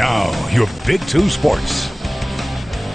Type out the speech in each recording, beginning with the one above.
Now, your Big Two Sports.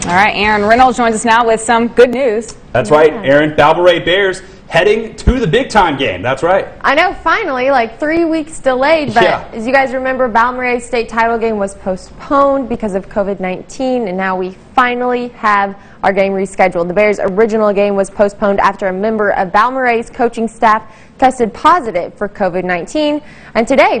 All right, Aaron Reynolds joins us now with some good news. That's right, Aaron. Balmorhea Bears heading to the big time game. That's right. I know, finally, like three weeks delayed, but Yeah. as you guys remember, Balmorhea state title game was postponed because of COVID-19, and now we finally have our game rescheduled. The Bears' original game was postponed after a member of Balmorhea's coaching staff tested positive for COVID-19, and today,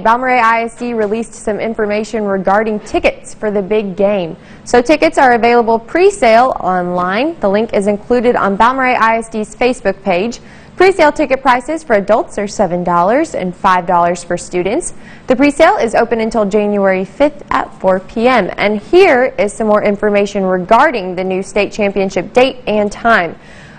Balmorhea ISD released some information regarding tickets for the big game. So tickets are available pre-sale online. The link is included on Balmorhea ISD's Facebook page. Presale ticket prices for adults are $7 and $5 for students. The presale is open until January 5th at 4 p.m. And here is some more information regarding the new state championship date and time.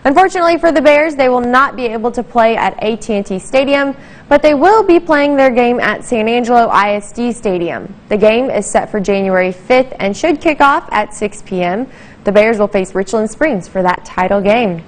Unfortunately for the Bears, they will not be able to play at AT&T Stadium, but they will be playing their game at San Angelo ISD Stadium. The game is set for January 5th and should kick off at 6 p.m. The Bears will face Richland Springs for that title game.